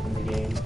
in the game.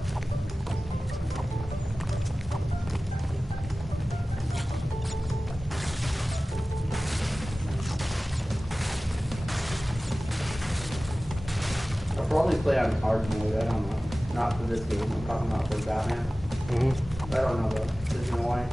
I'll probably play on hard mode, I don't know. Not for this game, I'm talking about for Batman. Mm-hmm. I don't know though. Does you know why?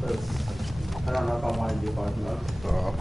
Because I don't know if I want to do hard mode. Uh,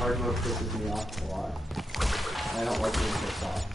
Hard mode pisses me off a lot. I don't like being pissed off.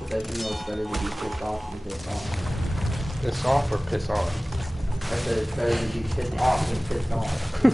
Because I know it's better to be pissed off than pissed off. piss off or piss on? I said it's better to be pissed off than pissed off.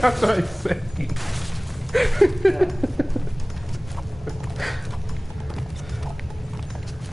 That's what I said.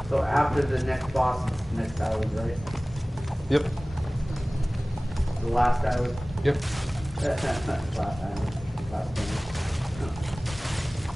So after the next boss, the next island, right? Yep. The last island. Yep. last island. Last one.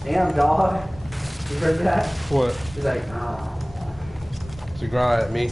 Damn dog. You heard that? What? She's like, oh. She growl at me.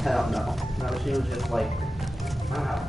I don't know. No, she was just like, ah.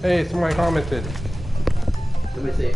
Hey, somebody commented. Let me see.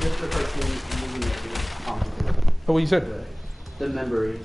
Mr. Cartoon movie maker commented. Oh, what you said? The memories.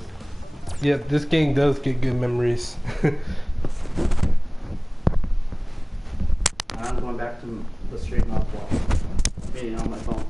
Yeah, this game does get good memories. I'm going back to the stream I'll watch. Meeting on my phone.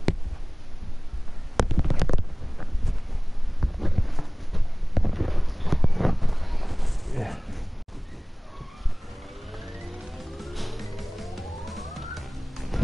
yeah.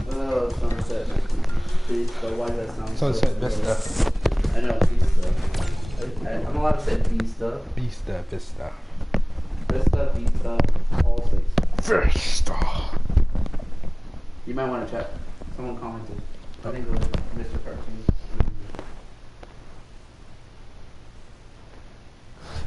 Oh, sunset. Vista. Why does that sound Sunset so Vista. I know, Vista. I, I'm allowed to say Vista. Vista, Vista. Vista, Vista, all six. Vista. You might want to check. Someone commented. I think it was Mr. Cartoon.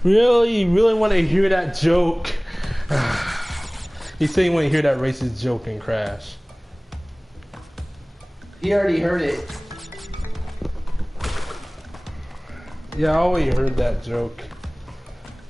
Really, really want to hear that joke? he said you want to hear that racist joke and crash. He already heard it. Yeah, I already heard that joke.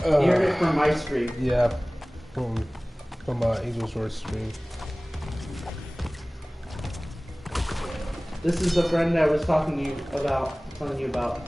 He heard it from my stream. Yeah, from from uh, Angel's Sword stream. This is the friend I was talking to you about, telling you about,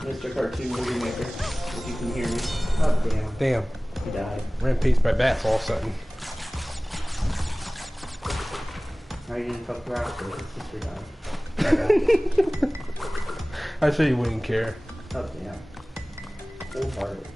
Mr. Cartoon Movie Maker. If you can hear me. Oh damn, Damn. he died. Ran paced by bats all of a sudden. How are you gonna fuck around with his sister died? I sure you wouldn't care. Oh damn. Wholehearted.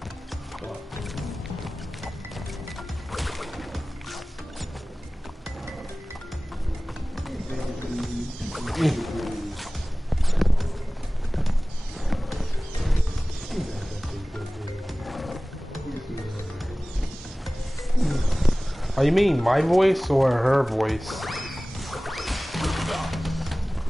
Oh, you mean my voice or her voice?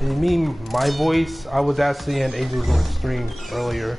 You mean my voice? I was actually in Angels on stream earlier.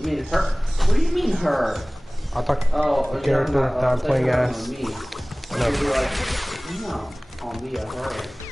You mean her? What do you mean her? I thought Oh, The character that I'm uh, playing as. Me. No. Like, no, oh me, a her.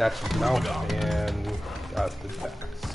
Go in that statue's mouth and got the bats.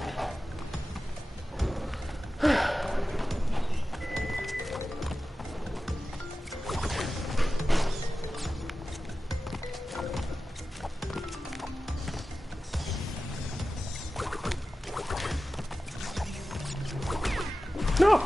No!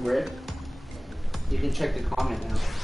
Rip. You can check the comment now.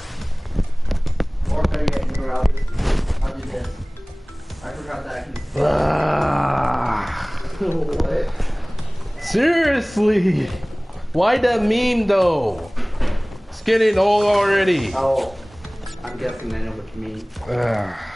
Seriously? Why that meme though? It's getting old already. Oh, I'm guessing I know what you mean. Ah.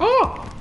Oh!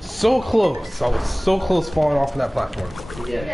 So close. I was so close falling off of that platform. Yeah,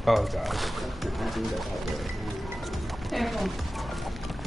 Oh gosh. I think that's how it works. Careful.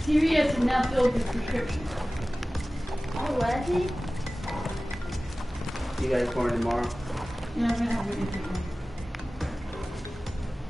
CVS has now filled the prescription. Already? You guys going tomorrow? Yeah, I'm gonna have anything.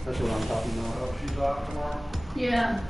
That's what I'm talking about. Oh, she's off tomorrow? Yeah.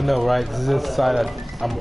I know, right? This is I'm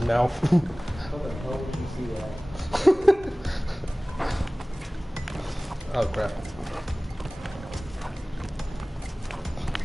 mouth. the would you see that? oh crap.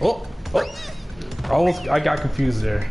Oh, oh. I almost, I got confused there.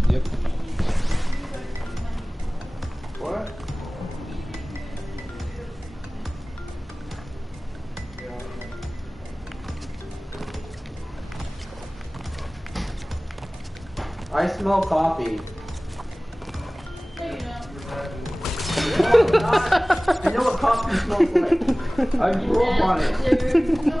I grew up on it. There's no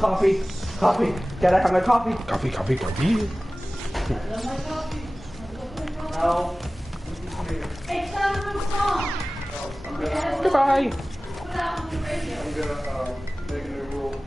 coffee. Coffee. Coffee. Gotta have my coffee. Coffee, coffee, coffee. I love my coffee. I love my coffee. No. here. It's not a good song. I'm gonna, uh, Goodbye. Put out on the radio. I'm gonna, uh, make a new rule.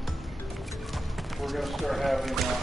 We're gonna start having, uh,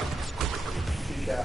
decaf.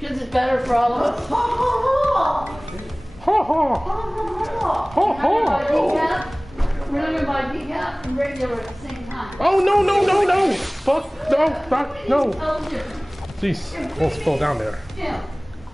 Because it's better for all of us. Ha ha Ha ha. ha! Ha ha ha! We're not gonna buy decaf. We're not gonna buy decaf and regular at the same time. Oh no no no no! Fuck no fuck no! Tell the difference. Jeez, almost fell down there. Yeah.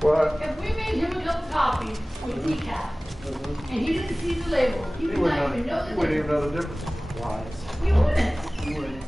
What? If we made him a cup of coffee with decaf, and he didn't see the label, he would You wouldn't not even know, know you the wouldn't even difference. know the difference. Lies. He wouldn't. You wouldn't.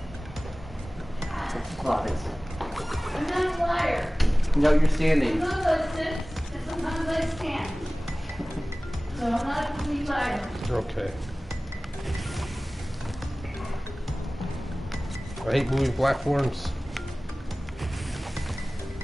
Lies. I'm not a liar. No, you're standing. Sometimes I sit, and sometimes I stand. So I'm not a complete liar. Okay. I hate moving platforms.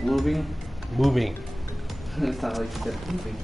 Moving. Moving. it's not like you said moving.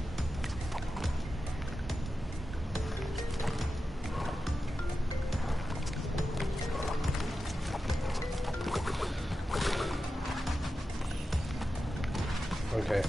Okay.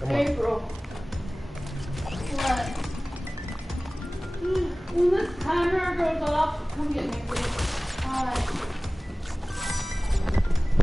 Come on. April. Timer goes off, come get me, please. Alright.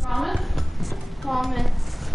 Promise? Promise.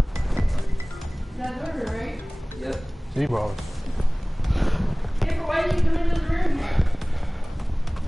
That's order, right? Yep. T-balls. April, why did you come into the room?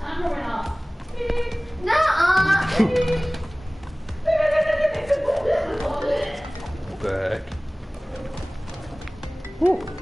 Timer went off. Nuh-uh. What? Whew.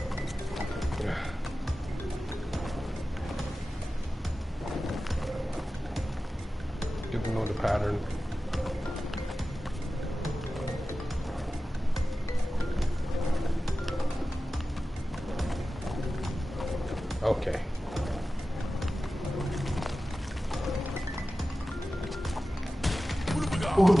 おるわ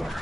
お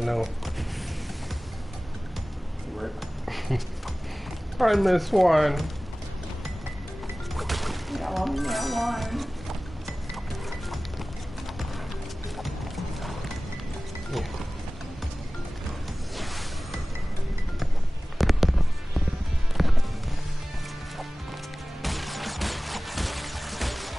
know. Rick. I missed one.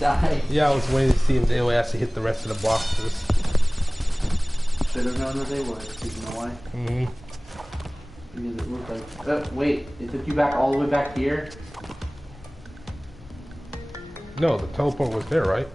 You almost died. Yeah, I was waiting to see if they would actually hit the rest of the boxes. Should have known that they would. You know why? hmm Because it looked like. Uh, wait, it took you back all the way back here? No, the teleport was there, right?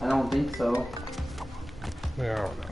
I don't think so. Yeah, I don't know.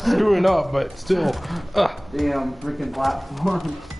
Screwing up, but still. Uh. Damn, freaking platform.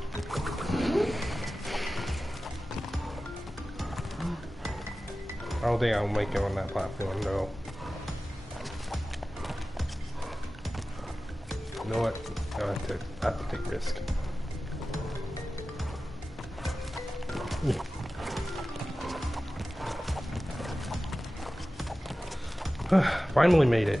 Finally made it.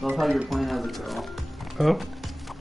Love how you're playing as a girl. Huh?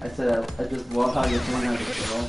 I said I, I just love how you're playing as a girl.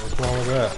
What's wrong with that?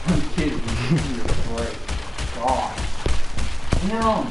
I'm kidding. You're great. God. Damn.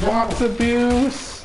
Box abuse!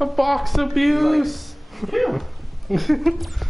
A box abuse! Phew.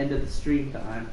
end of the stream time.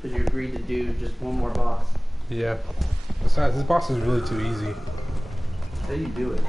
Because you agreed to do just one more boss. Yeah. Besides, this boss is really too easy. How do you do it?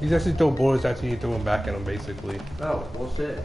You actually throw boards after you throw them back at him, basically. Oh, bullshit.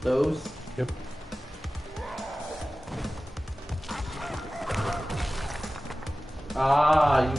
Those?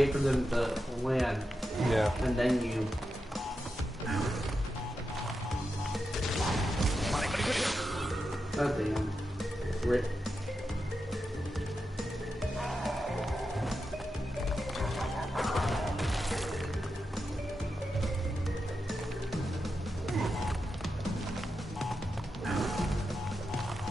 Wait for them to land, Yeah. and then you.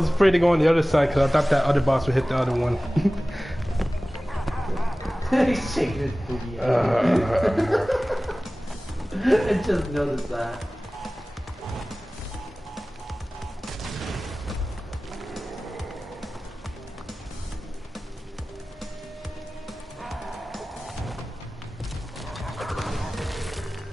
Was afraid to go on the other side because I thought that other boss would hit the other one. He's shaking his booty out. Uh, I just noticed that.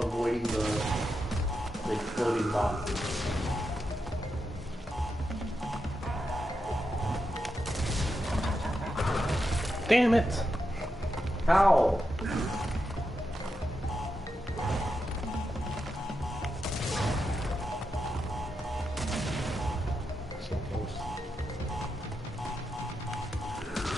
Avoiding the, the exploding boxes. damn it. How?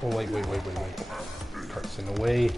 Oh, wait, wait, wait, wait, wait. Cart's in the way.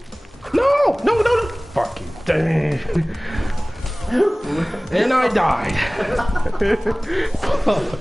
No! No, no, no! Fucking dang. and I died. Fuck.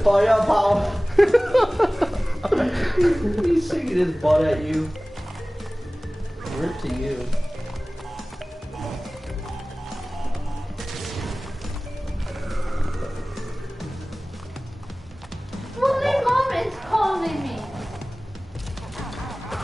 Firepower! He's shaking his butt at you. Rip to you. Well, my mom is calling me.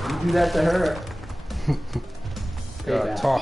You do that to her.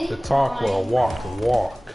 The talk while walk the walk.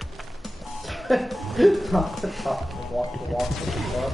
talk the talk, walk the walk, the walk.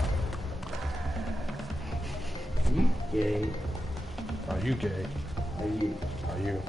You gay. Are you gay? Are you? Are you?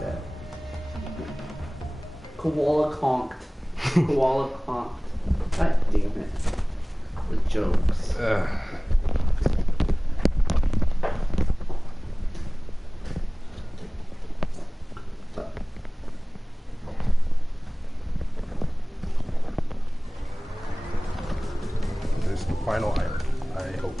Final item, I hope.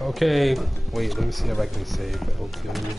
Okay, wait, let me see if I can save L2.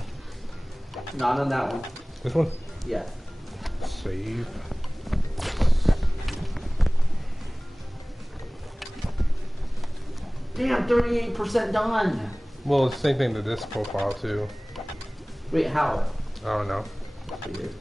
Not on that one. This one? Yeah. Save. Damn, 38% done. Well, it's the same thing to this profile too. Wait, how? I don't know. Weird.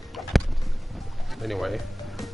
Anyway.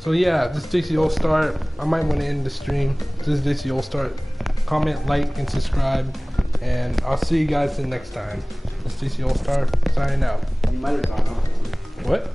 So yeah, this is JC All Star. I might want to end the stream. This is JC All Star. Comment, like, and subscribe. And I'll see you guys in next time. This is JC All Star signing out. You might have gone up. What?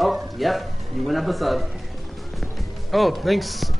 Oh, yep. You went up a sub. Oh, thanks.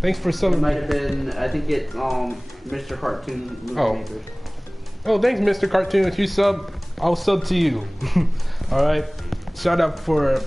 Thanks for It subbing. might have been, I think it's um, Mr. Cartoon Movie Oh. Maker. Oh, thanks, Mr. Cartoon. If you sub, I'll sub to you. All right. Shout out for,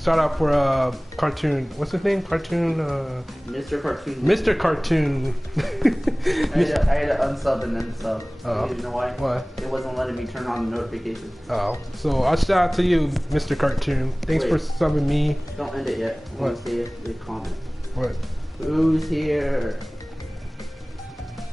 shout out for uh, cartoon. What's his name? Cartoon. Uh, Mr. Cartoon. Mr. Cartoon. I had, to, I had to unsub and then sub. Oh. You know why? Why? It wasn't letting me turn on the notifications. Oh, so I'll shout out to you, Mr. Cartoon. Thanks for subbing me. Don't end it yet. I want to see if they comment. What? Who's here?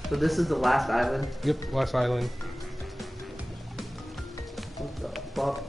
So this is the last island. Yep, Last Island. What the fuck?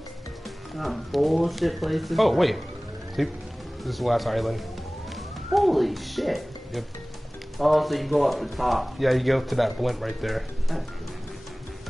Not bullshit places. Oh, wait. See? This is Last Island. Holy shit. Yep. Oh, so you go up the top. Yeah, you go up to that blimp right there.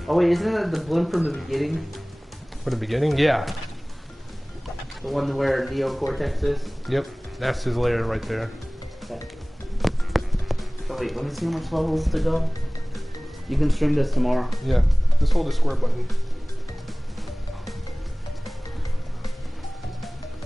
Oh wait, isn't that the blimp from the beginning? For the beginning? Yeah. The one where Neo Cortex is? Yep. That's his lair right there. Okay. So wait, let me see how much levels to go. You can stream this tomorrow. Yeah. Just hold the square button.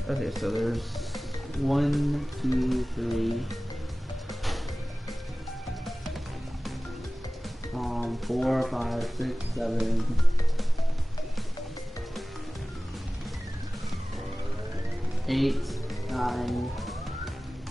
Okay, so there's one, two, three, um, four, five, six, seven, eight, nine,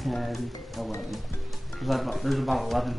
ten, eleven. There's about, there's about eleven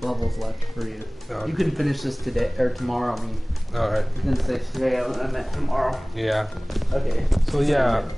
levels left for you. Oh. You can finish this today or tomorrow. I mean, Alright. I didn't say today. I meant tomorrow. Yeah. Okay. So yeah,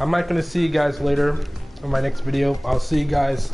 I'm not gonna see you guys later in my next video. I'll see you guys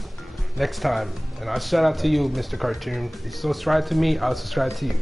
next time. And I'll shout out to you, Mr. Cartoon. If you subscribe to me, I'll subscribe to you.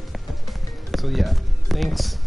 So yeah, thanks.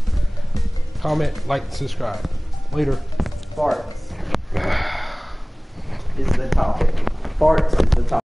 Comment, like, subscribe. Later. Farts is the topic. Farts is the topic.